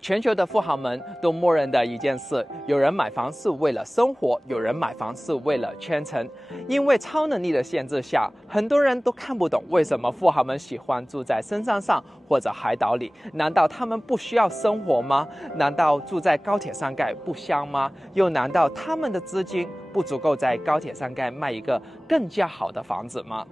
全球的富豪们都默认的一件事：有人买房是为了生活，有人买房是为了圈层。因为超能力的限制下，很多人都看不懂为什么富豪们喜欢住在深山上或者海岛里。难道他们不需要生活吗？难道住在高铁上盖不香吗？又难道他们的资金不足够在高铁上盖卖一个更加好的房子吗？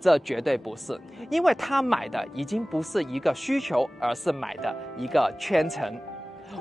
这绝对不是，因为他买的已经不是一个需求，而是买的一个圈层。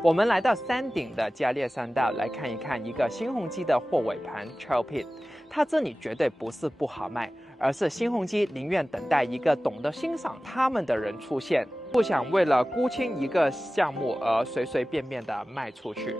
我们来到山顶的加列山道来看一看一个新鸿基的货尾盘 Trail Pit，它这里绝对不是不好卖，而是新鸿基宁愿等待一个懂得欣赏他们的人出现，不想为了沽清一个项目而随随便便的卖出去。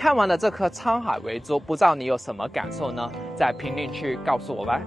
看完了这颗沧海为珠，不知道你有什么感受呢？在评论区告诉我吧。